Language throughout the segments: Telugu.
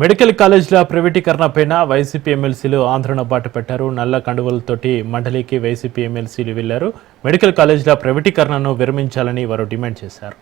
మెడికల్ కాలేజీల ప్రైవేటీకరణపై వైసీపీ ఎమ్మెల్సీలు ఆందోళన బాట పెట్టారు. నల్ల కండువలతోటి మండలికి వైసీపీ ఎమ్మెల్సీలు వెళ్ళారు మెడికల్ కాలేజీల ప్రైవేటీకరణను విరమించాలని వారు డిమాండ్ చేశారు.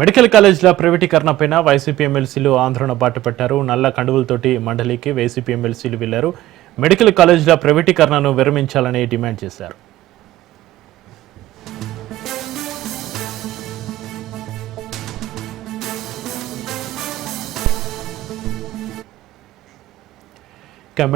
మెడికల్ కాలేజీల ప్రైవేటీకరణపైన వైసీపీ ఎమ్మెల్సీలు ఆందోళన బాట పెట్టారు నల్ల కండువులతోటి మండలికి వైసీపీ ఎమ్మెల్సీలు వెళ్ళారు. మెడికల్ కాలేజీల ప్రైవేటీకరణను విరమించాలని డిమాండ్ చేశారు.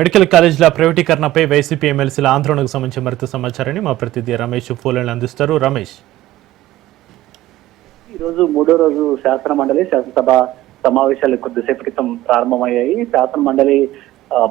మెడికల్ కాలేజీల ప్రైవేటీకరణపై వైసీపీ ఎమ్మెల్సీల ఆందోళనకు సంబంధించి మరింత సమాచారాన్ని మా ప్రతినిధి రమేష్ ఫోన్లను అందిస్తారు. రమేష్. ఈ రోజు మూడో రోజు శాసన మండలి శాసనసభ సమావేశాలు కొద్దిసేపు క్రితం ప్రారంభమయ్యాయి. శాసన మండలి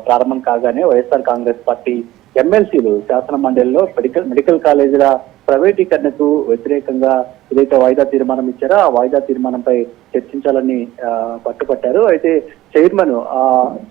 ప్రారంభం కాగానే వైఎస్ఆర్ కాంగ్రెస్ పార్టీ ఎమ్మెల్సీలు శాసన మండలిలో మెడికల్ మెడికల్ కాలేజీల ప్రైవేటీకరణకు వ్యతిరేకంగా ఏదైతే వాయిదా తీర్మానం ఇచ్చారో ఆ వాయిదా తీర్మానంపై చర్చించాలని పట్టుపట్టారు అయితే చైర్మన్ ఆ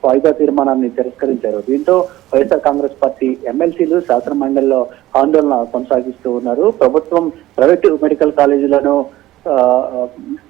వాయిదా తీర్మానాన్ని తిరస్కరించారు. దీంతో వైఎస్ఆర్ కాంగ్రెస్ పార్టీ ఎమ్మెల్సీలు శాసన మండలిలో ఆందోళన కొనసాగిస్తూ ఉన్నారు. ప్రభుత్వం ప్రైవేటు మెడికల్ కాలేజీలను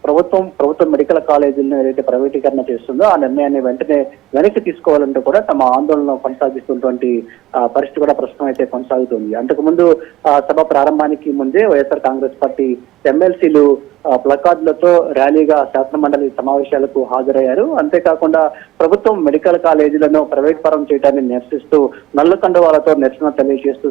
ప్రభుత్వం ప్రభుత్వ మెడికల్ కాలేజీలను ఏదైతే ప్రైవేటీకరణ చేస్తుందో ఆ నిర్ణయాన్ని వెంటనే వెనక్కి తీసుకోవాలంటూ కూడా తమ ఆందోళన కొనసాగిస్తున్నటువంటి ఆ, పరిస్థితి కూడా ప్రస్తుతం అయితే కొనసాగుతుంది. అంతకుముందు ఆ, సభ ప్రారంభానికి ముందే వైఎస్ఆర్ కాంగ్రెస్ పార్టీ ఎమ్మెల్సీలు ప్లకార్డులతో ర్యాలీగా శాసన మండలి సమావేశాలకు హాజరయ్యారు. అంతేకాకుండా ప్రభుత్వం మెడికల్ కాలేజీలను ప్రైవేట్ పరం చేయడాన్ని నిరసిస్తూ నల్ల కండువాలతో నిరసన తెలియజేస్తూ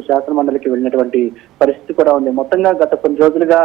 శాసన మండలికి వెళ్ళినటువంటి పరిస్థితి కూడా ఉంది. మొత్తంగా గత కొన్ని రోజులుగా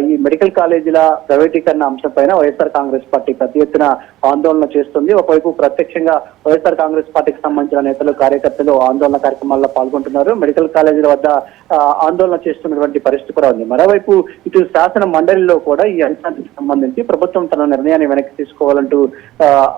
ఈ మెడికల్ కాలేజీల ప్రైవేటీకరణ అంశం పైన వైఎస్ఆర్ కాంగ్రెస్ పార్టీ పెద్ద ఎత్తున ఆందోళన చేస్తుంది. ఒకవైపు ప్రత్యక్షంగా వైఎస్ఆర్ కాంగ్రెస్ పార్టీకి సంబంధించిన నేతలు కార్యకర్తలు ఆందోళన కార్యక్రమాల్లో పాల్గొంటున్నారు. మెడికల్ కాలేజీల వద్ద ఆ, ఆందోళన చేస్తున్నటువంటి పరిస్థితి కూడా ఉంది. మరోవైపు ఇటు శాసన మండలిలో కూడా ఈ అంశానికి సంబంధించి ప్రభుత్వం తన నిర్ణయాన్ని వెనక్కి తీసుకోవాలంటూ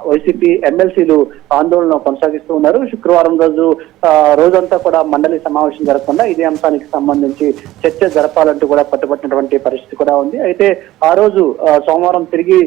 వైసీపీ ఎమ్మెల్సీలు ఆందోళన కొనసాగిస్తూ ఉన్నారు. శుక్రవారం రోజు ఆ, రోజంతా కూడా మండలి సమావేశం జరగకుండా ఇదే అంశానికి సంబంధించి చర్చ జరపాలంటూ కూడా పట్టుబట్టినటువంటి పరిస్థితి కూడా ఉంది. అయితే ఆ రోజు సోమవారం తిరిగి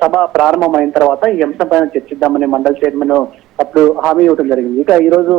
సభ ప్రారంభమైన తర్వాత ఈ అంశం పైన చర్చిద్దామని మండలి చైర్మన్ అప్పుడు హామీ ఇవ్వడం జరిగింది. ఇక ఈ రోజు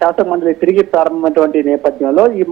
శాసన మండలి తిరిగి ప్రారంభమైనటువంటి నేపథ్యంలో ఈ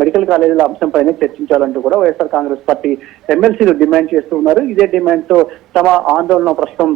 మెడికల్ కాలేజీల అంశంపైన చర్చించాలంటూ కూడా వైఎస్ఆర్ కాంగ్రెస్ పార్టీ ఎమ్మెల్సీలు డిమాండ్ చేస్తూ ఉన్నారు. ఇదే డిమాండ్తో తమ ఆందోళన ప్రస్తుతం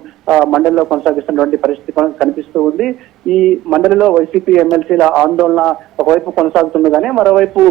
మండలిలో కొనసాగిస్తున్నటువంటి పరిస్థితి కనిపిస్తూ ఉంది. ఈ మండలిలో వైసీపీ ఎమ్మెల్సీల ఆందోళన ఒకవైపు కొనసాగుతుండగానే మరోవైపు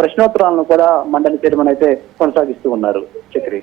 ప్రశ్నోత్తరాలను కూడా మండలి చైర్మన్ అయితే కొనసాగిస్తూ ఉన్నారు. Chakri.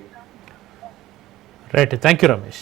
Right. Thank you Ramesh.